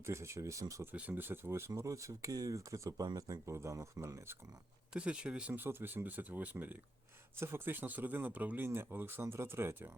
1888 році в Києві відкрито пам'ятник Богдану Хмельницькому. 1888 рік. Це фактично середина правління Олександра III,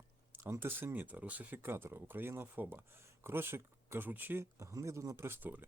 антисеміта, русифікатора, українофоба, коротше кажучи, гниду на престолі.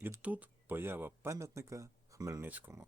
І тут поява пам'ятника Хмельницькому.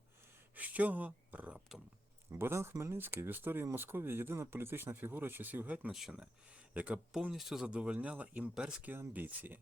З чого раптом? Богдан Хмельницький в історії Московії єдина політична фігура часів Гетьманщини, яка повністю задовольняла імперські амбіції.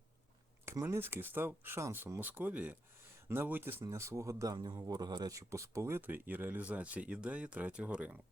Хмельницький став шансом Московії на витіснення свого давнього ворога Речі Посполитої і реалізації ідеї Третього Риму.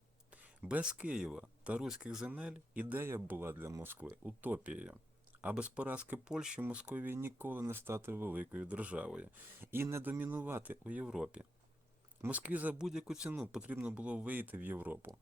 Без Києва та руських земель ідея була для Москви утопією. А без поразки Польщі Московії ніколи не стати великою державою і не домінувати у Європі. Москві за будь-яку ціну потрібно було вийти в Європу,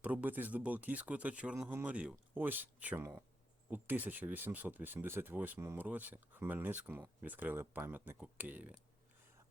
пробитись до Балтійського та Чорного морів. Ось чому. У 1888 році Хмельницькому відкрили пам'ятник у Києві.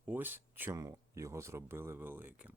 Ось чому його зробили великим.